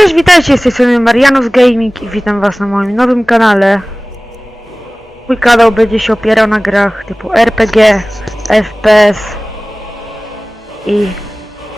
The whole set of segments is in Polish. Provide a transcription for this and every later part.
Cześć, witajcie, z tej Marianus Gaming i witam was na moim nowym kanale. Mój kanał będzie się opierał na grach typu RPG, FPS i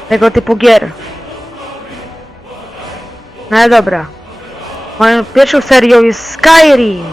tego typu gier. No ale dobra. Moją pierwszą serią jest Skyrim.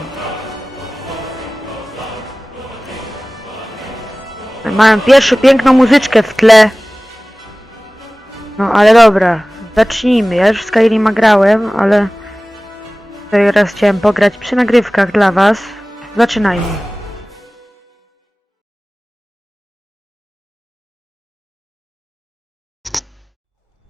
Mają pierwszą piękną muzyczkę w tle. No ale dobra, zacznijmy. Ja już w Skyrima grałem, ale teraz chciałem pograć przy nagrywkach dla was. Zaczynajmy.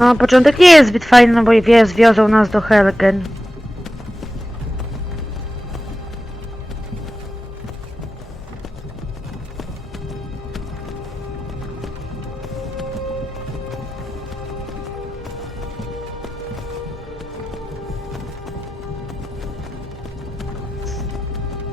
No, początek nie jest zbyt fajny, no bo wie, zwiozą nas do Helgen.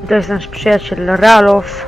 To jest nasz przyjaciel Ralof.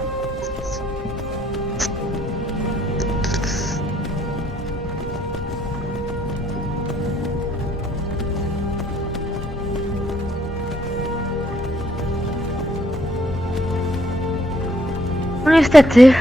No niestety,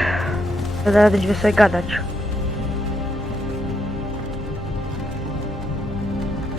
to zaraz będziemy sobie gadać.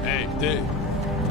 Ej, ty!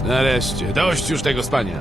Nareszcie, dość już tego spania.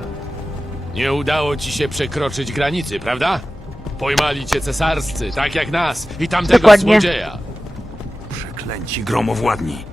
Nie udało ci się przekroczyć granicy, prawda? Pojmali cię cesarscy, tak jak nas i tamtego Dokładnie. złodzieja. Przeklęci gromowładni.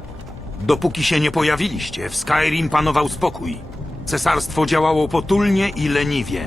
Dopóki się nie pojawiliście, w Skyrim panował spokój. Cesarstwo działało potulnie i leniwie.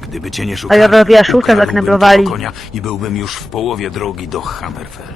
Gdyby cię nie szukali, Ale robiła szósta ukradłbym zakneblowali. tego konia i byłbym już w połowie drogi do Hammerfell.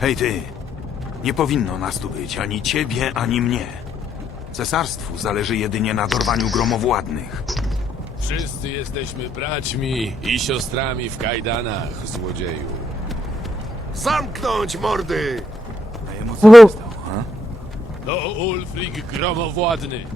Hej ty, nie powinno nas tu być ani ciebie, ani mnie. Cesarstwu zależy jedynie na dorwaniu gromowładnych. Wszyscy jesteśmy braćmi i siostrami w kajdanach, złodzieju. Zamknąć mordy! Uhu. To Ulfric Gromowładny.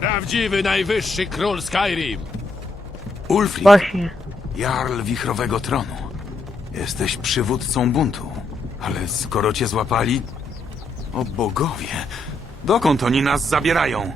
Prawdziwy, najwyższy król Skyrim. Ulfric, Właśnie. Jarl Wichrowego Tronu. Jesteś przywódcą buntu. Ale skoro cię złapali... O bogowie! Dokąd oni nas zabierają?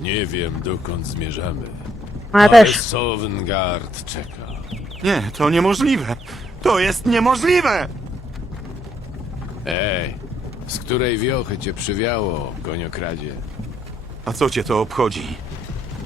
Nie wiem, dokąd zmierzamy. A ja Ale też. Sovngarde czeka. Nie, to niemożliwe! To jest niemożliwe! Ej, z której wiochy cię przywiało, koniokradzie? A co cię to obchodzi?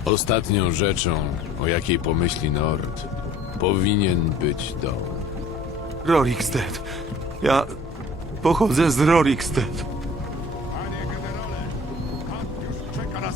Ostatnią rzeczą, o jakiej pomyśli Nord, powinien być dom. Rorikstead. Ja pochodzę z Rorikstead.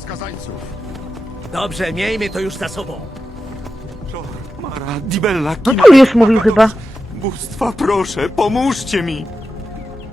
Skazańców. Dobrze, miejmy to już za sobą. Mara, Dibella, No Kina, tu już mówił chyba. Bóstwa, proszę, pomóżcie mi!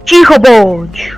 Cicho bądź!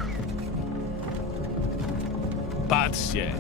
Patrzcie!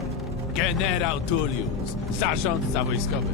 Generał Tullius, zarządca wojskowy.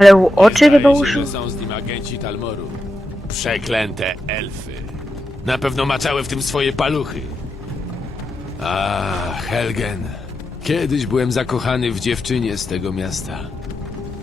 Ale u oczy Zdaje chyba się, że są z nim agenci Talmoru. Przeklęte elfy. Na pewno maczały w tym swoje paluchy. A, Helgen. Kiedyś byłem zakochany w dziewczynie z tego miasta.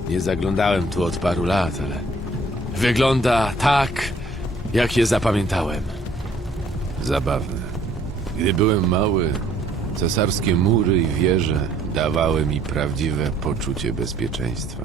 Nie zaglądałem tu od paru lat, ale wygląda tak, jak je zapamiętałem. Zabawne. Gdy byłem mały, cesarskie mury i wieże dawały mi prawdziwe poczucie bezpieczeństwa.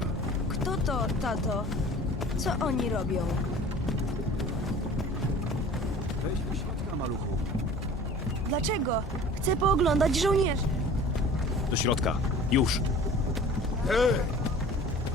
Kto to, tato? Co oni robią? Weź do środka, maluchu. Dlaczego? Chcę pooglądać żołnierzy. Do środka. Już.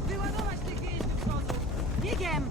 Wyładować tych więźniów wozu! Biegiem!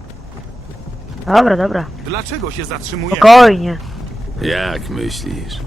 Dobra, dobra. Dlaczego się zatrzymujemy? Spokojnie. Jak myślisz?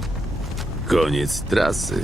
Koniec trasy.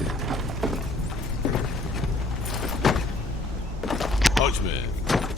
Chodźmy.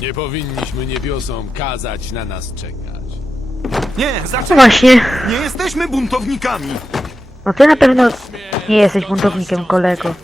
Nie powinniśmy niebiosom kazać na nas czekać. Nie, No zaczekaj! właśnie. Nie jesteśmy buntownikami! No ty na pewno nie jesteś buntownikiem, kolego.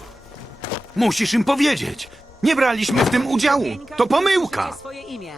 Musisz im powiedzieć! Nie braliśmy w tym udziału! To pomyłka! swoje imię.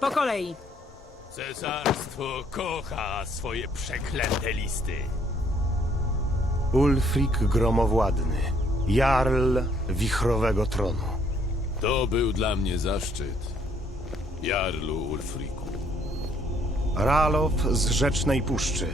Po kolei. Cesarstwo kocha swoje przeklęte listy. Ulfric Gromowładny, Jarl Wichrowego Tronu. To był dla mnie zaszczyt. Jarlu Ulfriku. Ralof z Rzecznej Puszczy.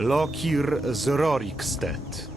Lokir z Rorikstead.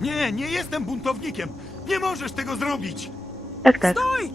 Nie, nie jestem buntownikiem! Nie możesz tego zrobić! Tak, tak. Stój!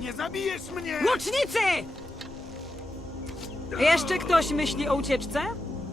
Nie zabijesz mnie! Łucznicy! Jeszcze ktoś myśli o ucieczce?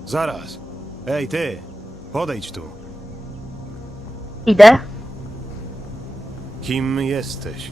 Zaraz. Ej, ty! Podejdź tu. Idę. Kim jesteś?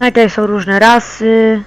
No i tutaj są różne rasy.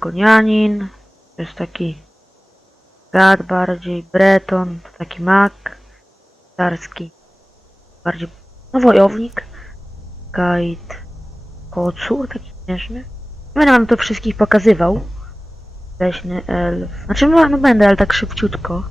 Argonianin. To jest taki gad bardziej. Breton. To taki mak. Starski. Bardziej, no wojownik. Guide. Kocur, taki śmieszny. Nie będę wam to wszystkich pokazywał. Leśny elf. Znaczy, no, no będę, ale tak szybciutko.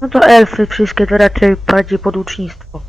No to elfy wszystkie to raczej bardziej poducznictwo.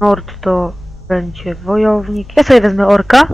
Nord to będzie wojownik. Ja sobie wezmę orka.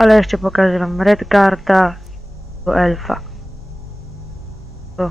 Ale jeszcze pokażę wam Redgarda do elfa. To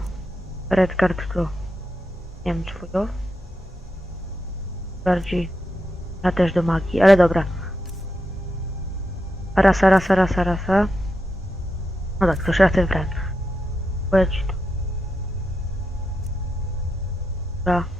Redgard to nie wiem czy to bardziej ja też do magii, ale dobra. Rasa, rasa, rasa, rasa. No tak, to już raz ten wrak. Łeć. Dobra.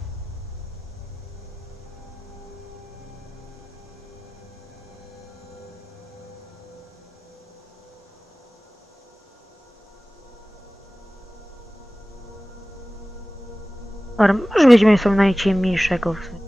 Dobra, może weźmiemy sobie najciemniejszego w sumie.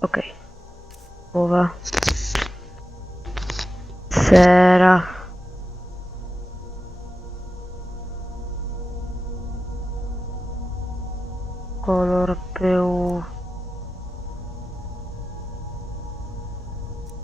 Okej. Głowa. Sera. Kolor pyłu.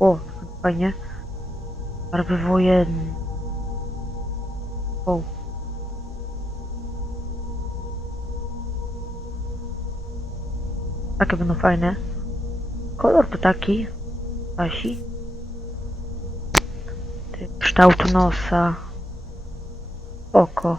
O, fajnie. Barwy wojenne. O. Takie będą fajne. Kolor to taki. Pasi. Ty- Kształt nosa. Oko.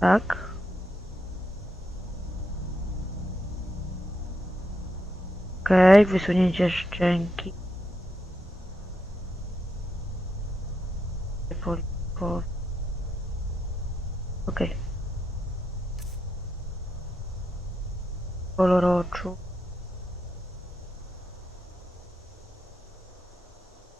Tak. Okej, wysunięcie szczęki. Polipo. Okej. Kolor oczu.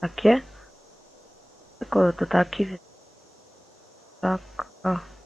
Takie. Kolor to taki. Tak. A.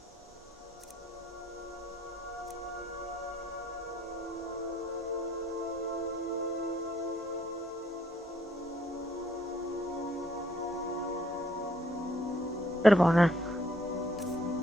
Czerwone.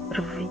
Brwi.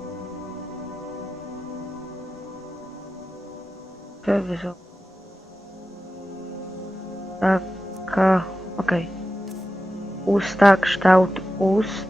Te wysoko. Taka. Okej. Usta, kształt ust.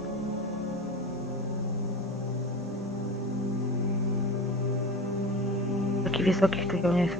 Takich wysokich tylko nie jest.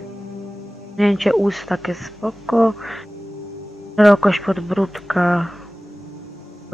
Zmięcie ust takie spoko. Szerokość podbródka.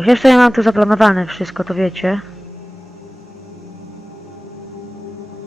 Jeszcze ja mam tu zaplanowane wszystko, to wiecie.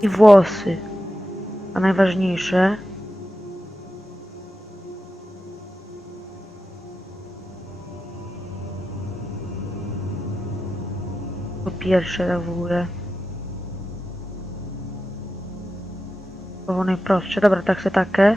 I włosy. A najważniejsze. Po pierwsze w ogóle. Było najprostsze. Dobra, tak se takie.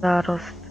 Zarost.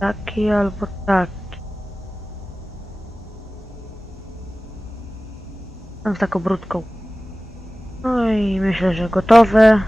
Taki albo taki. Tam z taką brudką. No i myślę, że gotowe.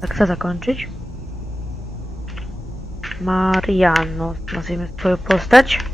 Tak chcę zakończyć. Mariano. Nazwijmy swoją postać.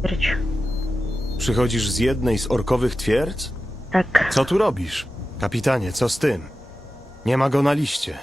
Śmierć. Przychodzisz z jednej z orkowych twierdz? Tak. Co tu robisz? Kapitanie, co z tym? Nie ma go na liście.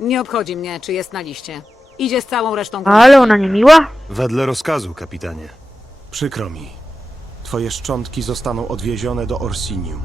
Nie obchodzi mnie, czy jest na liście. Idzie z całą resztą grupy. Ale ona nie miła? Wedle rozkazu, kapitanie. Przykro mi. Twoje szczątki zostaną odwiezione do Orsinium.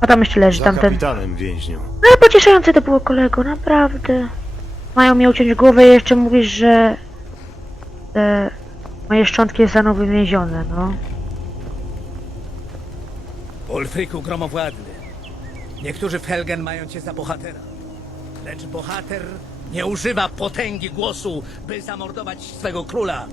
A tam jeszcze leży Za tamten. kapitanem, więźniu. Ale pocieszające to było kolego, naprawdę. mają mi uciąć głowę i jeszcze mówisz, że e, moje szczątki zostaną wywiezione, no. Ulfryku gromowładny. Niektórzy w Helgen mają cię za bohatera. Lecz bohater nie używa potęgi głosu, by zamordować swego króla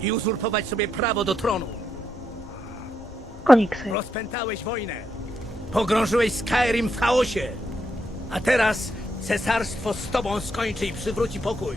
i uzurpować sobie prawo do tronu. Konik sobie. Rozpętałeś wojnę. Pogrążyłeś Skyrim w chaosie. A teraz cesarstwo z tobą skończy i przywróci pokój.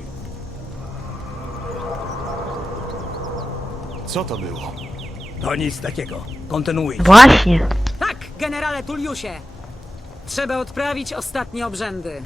Co to było? To nic takiego. Kontynuuj. Właśnie. Tak, generale Tulliusie! Trzeba odprawić ostatnie obrzędy.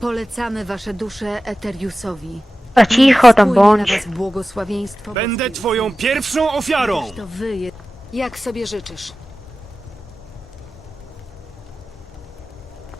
Polecamy wasze dusze Eteriusowi. A cicho tam na bądź. was błogosławieństwo Będę boskiej twoją pierwszą ofiarą! To wy je... Jak sobie życzysz?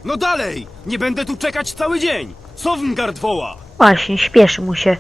No dalej! Nie będę tu czekać cały dzień! Sovngard woła! Właśnie, śpieszy mu się.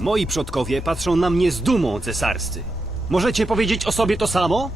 Moi przodkowie patrzą na mnie z dumą, cesarscy. Możecie powiedzieć o sobie to samo?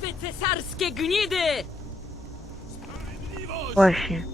Wy cesarskie gnidy! Właśnie.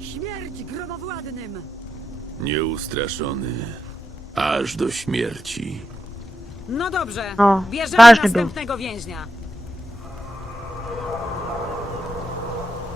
Śmierć gromowładnym! Nieustraszony. Aż do śmierci. No dobrze, O, bierzemy ważny był. następnego więźnia.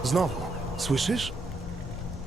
Znowu. Słyszysz?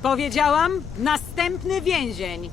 Powiedziałam, następny więzień.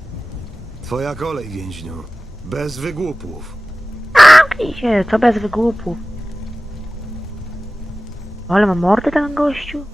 Twoja kolej, więźniu. Bez wygłupów. Idzie, co bez wygłupu. Ale ma mordę ten gościu.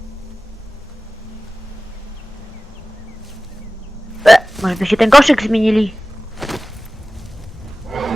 E, może by się ten koszyk zmienili.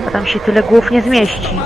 Bo tam się tyle głów nie zmieści.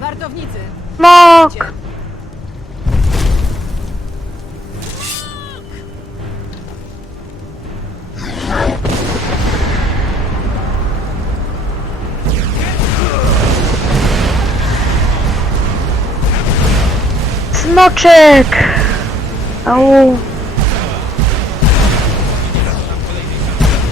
Wartownicy, Mok! Smoczek! Au!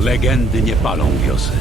Legendy nie palą wiosek.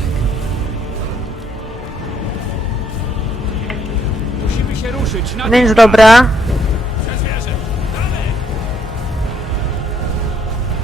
Musimy się ruszyć na... Więc dobra.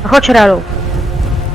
No Chodź Ralu.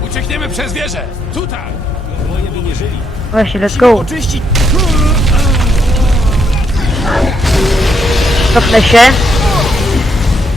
Uciekniemy przez wieżę! Tutaj! Moje by nie żyli. Właśnie, let's go. Oczyścić... Cofnę się.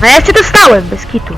No ja cię dostałem, bez kitu.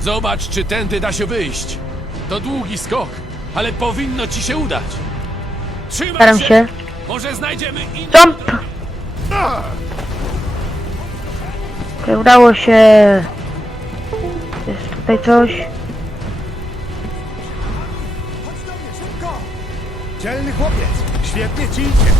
Zobacz, czy tędy da się wyjść. To długi skok, ale powinno ci się udać. Trzymaj Staram się. Może znajdziemy inną Jump! Okej, udało się. Jest tutaj coś. Chodź do mnie, szybko! Dzielny chłopiec. Świetnie ci idzie.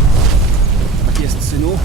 Tak jest, synu.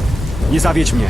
Nie zawiedź mnie.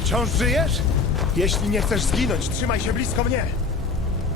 Wciąż żyjesz? Jeśli nie chcesz zginąć, trzymaj się blisko mnie.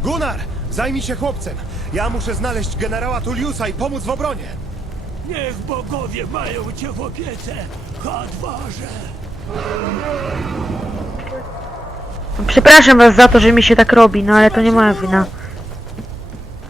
Gunnar, zajmij się chłopcem. Ja muszę znaleźć generała Tulliusa i pomóc w obronie. Niech bogowie mają cię w opiece! Przepraszam was za to, że mi się tak robi, no ale to nie moja wina.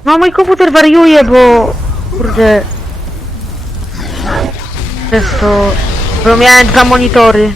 No mój komputer wariuje, bo... Kurde... Przez to... Bo miałem dwa monitory.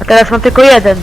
A teraz mam tylko jeden.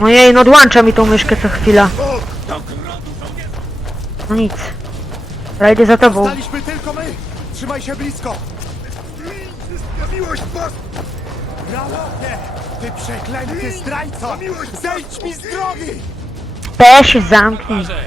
Ojej, no odłącza mi tą myszkę co chwila. No nic. Dobra, idę za tobą. Staliśmy tylko my. Trzymaj się blisko. Miłość was! Ralochnie! Ty przeklęty zdrajco! Zejdź mi z drogi! Te się zamknij. Parze,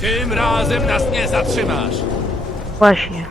tym razem nas nie zatrzymasz. Właśnie.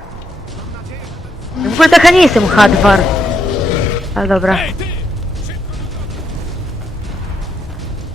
W ogóle taka nie jestem Hadwar. Ale dobra. Ej, ty!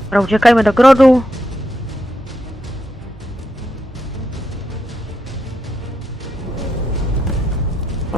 Dobra, uciekajmy do grodu.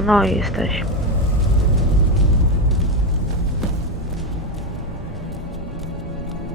No jesteś.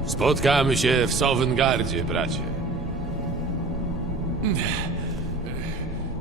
Spotkamy się w Sowengardzie, bracie.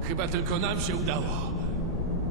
Chyba tylko nam się udało.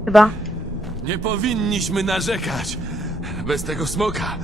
Chyba. Nie powinniśmy narzekać. Bez tego smoka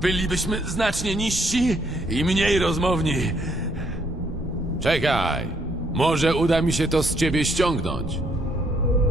bylibyśmy znacznie niżsi i mniej rozmowni. Czekaj. Może uda mi się to z ciebie ściągnąć.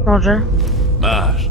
Może. Masz.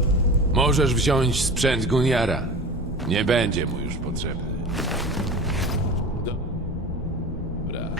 Możesz wziąć sprzęt Guniara. Nie będzie mu już potrzebny. Dobra.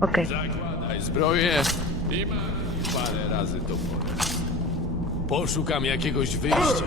Okej. Zakładaj zbroję i parę razy to porę. Poszukam jakiegoś wyjścia.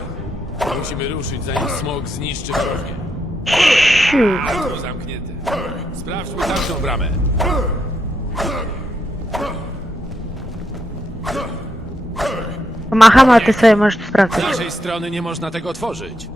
Musimy ruszyć, zanim smog zniszczy drogę. Zamknięte. Sprawdźmy tamtą bramę. Pomacham, a ty sobie możesz to Z sprawdzić. naszej strony nie można tego otworzyć.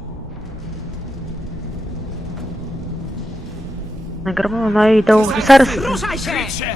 Nagrobą, no i do husarstwa. Ruszaj się! Kryć się!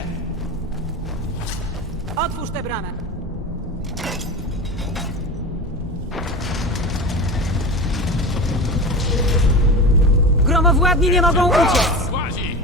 Otwórz tę bramę. Gromowładni nie mogą uciec! Łazi!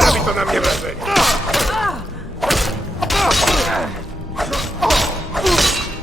Robi to na mnie wrażenie.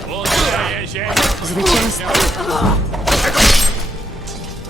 Poddaję się!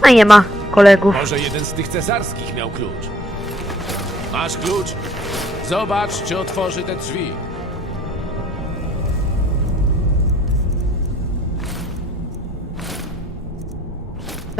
No nie ma kolegów. Może jeden z tych cesarskich miał klucz. Masz klucz? Zobacz, czy otworzy te drzwi.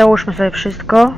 Załóżmy sobie wszystko.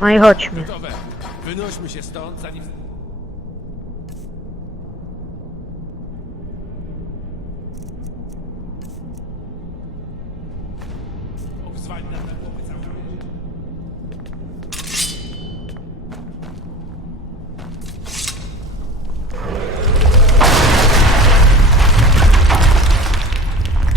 No i chodźmy. Wynośmy się stąd, zanim...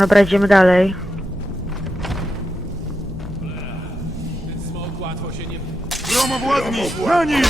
Dobra, idziemy dalej. Ten smok łatwo się nie... Gromowładni, na nich!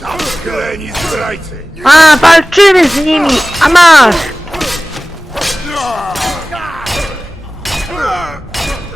Zamskleni zdrajcy! A, walczymy z nimi! A masz!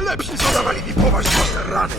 Lepsi zadawali mi poważniejsze rany.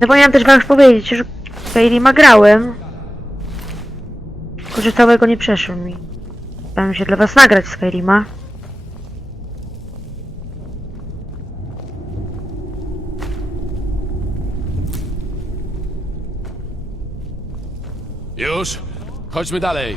Zapomniałam też wam już powiedzieć, że Skyrima grałem. Tylko, że całego nie przeszłem mi. Chciałem się dla was nagrać Skyrima. Już? Chodźmy dalej.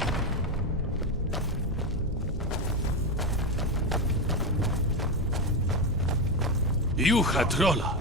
Jucha trola.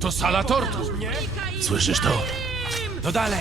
To sala tortu. Słyszysz to? No dalej.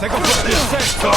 Tego właśnie chcesz, co?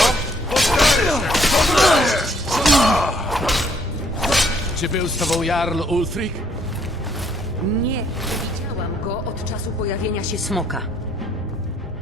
Czy był z tobą Jarl Ulfric? Nie, widziałam go od czasu pojawienia się smoka.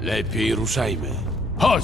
Lepiej ruszajmy. Chodź!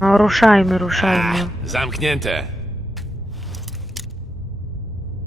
No ruszajmy, ruszajmy. Zamknięte.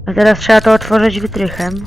A teraz trzeba to otworzyć wytrychem.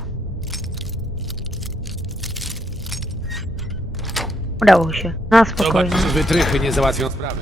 Udało się. Na Zobacz, spokojnie. czy wytrychy nie załatwią sprawy.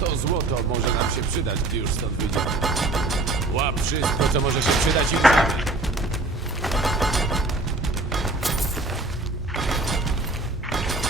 To złoto może nam się przydać, gdy już stąd wyjdziemy. Łap wszystko, co może się przydać i ruszamy.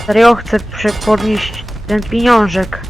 Serio chcę podnieść ten pieniążek.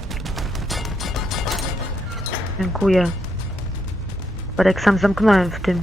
Dziękuję. Barek sam zamknąłem w tym.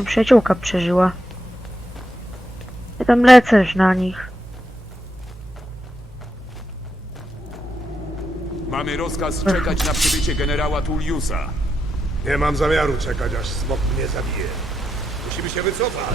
Moja przyjaciółka przeżyła. Ja tam lecesz na nich. Mamy rozkaz czekać na przybycie generała Tulliusa. Nie mam zamiaru czekać, aż smok mnie zabije. Musimy się wycofać.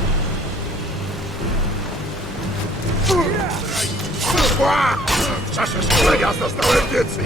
W czasie szkolenia zostałem więcej.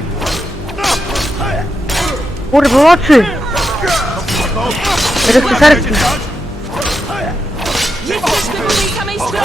Kurwa, mocy! Teraz cesarski. Jesteśmy po tej samej stronie!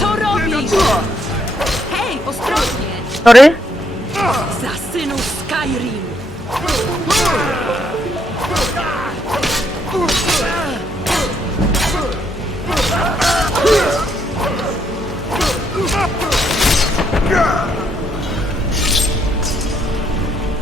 Co robisz? Hej, ostrożnie! Sorry? Za synów Skyrim!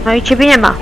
No i ciebie nie ma.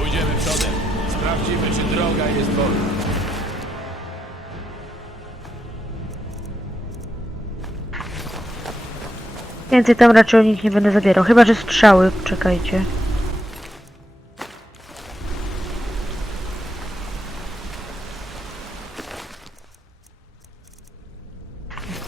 Więcej tam raczej o nich nie będę zabierał. Chyba, że strzały. Czekajcie.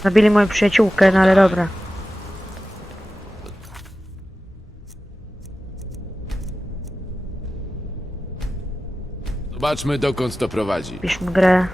Zabili moją przyjaciółkę, no ale dobra. Zobaczmy, dokąd to prowadzi. Piszmy grę.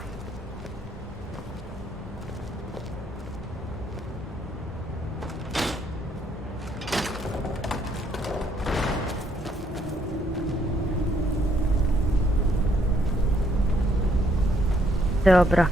Dobra.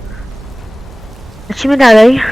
Lecimy dalej.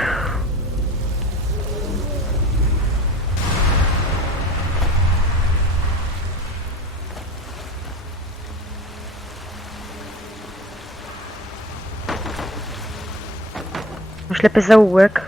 Ślepy zaułek.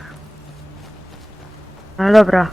Ale dobra.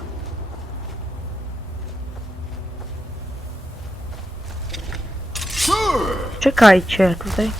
Czekajcie, tutaj.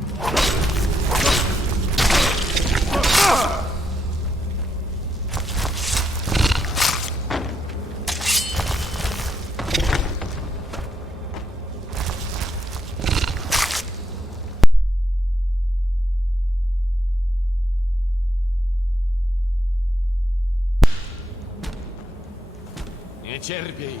Nie cierpię ich.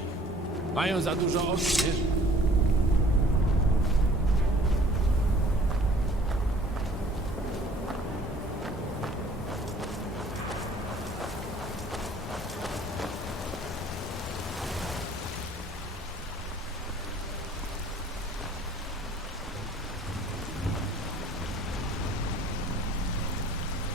Mają za dużo oczu, wiesz?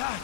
Stać!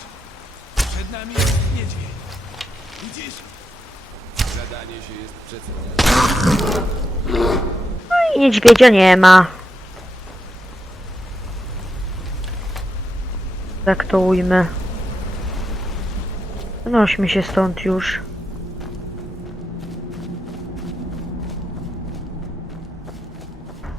Przed nami jest niedźwiedź. Widzisz? Zadanie się jest przed I niedźwiedzia nie ma. Tak to ujmę. Wynośmy się stąd już.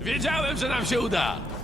Wiedziałem, że nam się uda!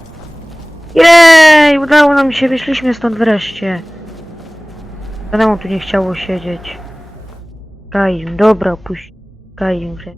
Jej, udało nam się, wyszliśmy stąd wreszcie. Danemu tu nie chciało siedzieć. Kaim, dobra, puść. Kaim, że...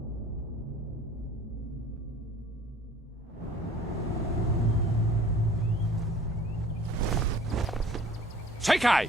Czekaj!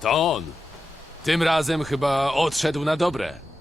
To on. Tym razem chyba odszedł na dobre.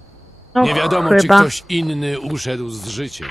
No, Nie wiadomo, chyba. czy ktoś inny uszedł z życiem.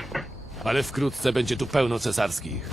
Ale wkrótce będzie tu pełno cesarskich.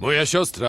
Moja siostra.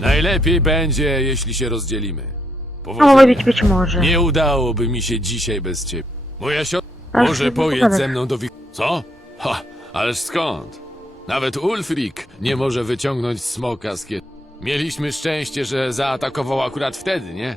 Najlepiej będzie, jeśli się rozdzielimy. No, Powodzenia. być, być może. Nie udałoby mi się dzisiaj bez ciebie. Moja siostra Ach, może nie pojedź ze mną do Wik... Co? Ha, ależ skąd? Nawet Ulfrik nie może wyciągnąć smoka z kiet... Mieliśmy szczęście, że zaatakował akurat wtedy, nie?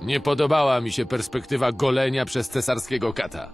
Nie podobała mi się perspektywa golenia przez cesarskiego kata.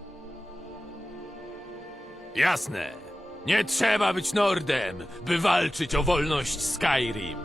Jasne. Nie trzeba być Nordem, by walczyć o wolność Skyrim.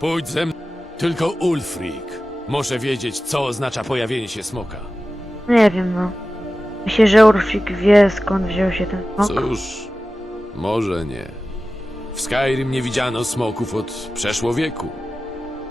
Pójdź ze mną. Tylko Ulfrik może wiedzieć, co oznacza pojawienie się smoka. Nie wiem, no. Myślę, że Urfik wie skąd wziął się ten smok. Cóż, może nie. W Skyrim nie widziano smoków od przeszło wieku.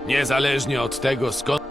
Niezależnie od tego skąd...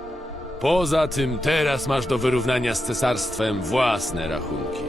Poza tym teraz masz do wyrównania z cesarstwem własne rachunki.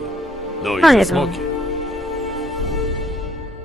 No i No ze nie smokiem.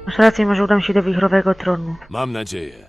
Masz rację, może udam się do wichrowego tronu. Mam nadzieję.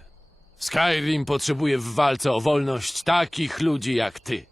Skyrim potrzebuje w walce o wolność takich ludzi jak ty.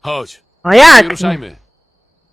Chodź, O jak? ruszajmy.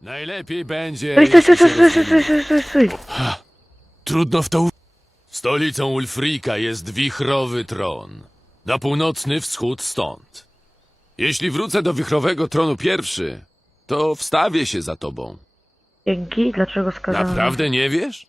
Najlepiej będzie. Stój, stój, jeśli stój, się stój, stój, stój, stój, stój, stój. Trudno w to u... Stolicą Ulfrika jest wichrowy tron. Na północny wschód stąd. Jeśli wrócę do wichrowego tronu pierwszy, to wstawię się za tobą. Dzięki, dlaczego skazano? Naprawdę nie wiesz?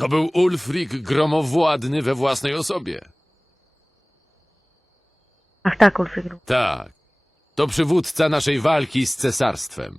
To był Ulfrik gromowładny we własnej osobie. Ach tak, Ulfrygru. Tak. To przywódca naszej walki z cesarstwem.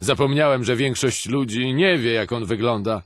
Zapomniałem, że większość ludzi nie wie, jak on wygląda.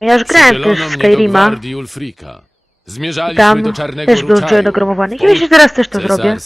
Ja już grałem też w Skyrima. Ulfrika. Zmierzaliśmy tam do Czarnego też dołączyłem do gromowanych. Myślę, że teraz też to zrobię.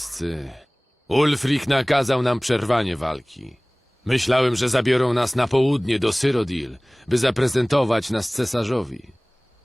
Ulfrik nakazał nam przerwanie walki. Myślałem, że zabiorą nas na południe do Syrodil, by zaprezentować nas cesarzowi.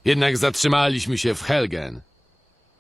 Jednak zatrzymaliśmy się w Helgen.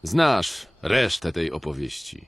Znasz resztę tej opowieści.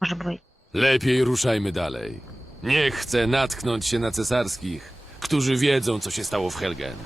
Może być. Lepiej ruszajmy dalej. Nie chcę natknąć się na cesarskich, którzy wiedzą, co się stało w Helgen.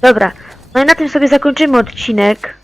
Dobra, no i na tym sobie zakończymy odcinek.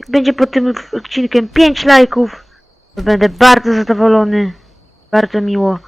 Jak będzie pod tym odcinkiem 5 lajków, to będę bardzo zadowolony. Bardzo miło.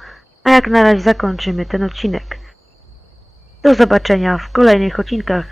A jak na razie zakończymy ten odcinek. Do zobaczenia w kolejnych odcinkach.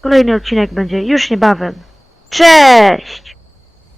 Kolejny odcinek będzie już niebawem. Cześć!